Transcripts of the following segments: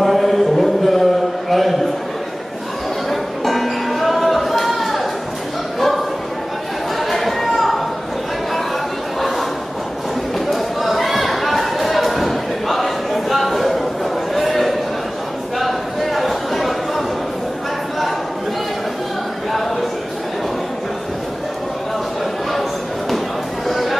Ringfrei, Runde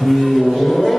Deus.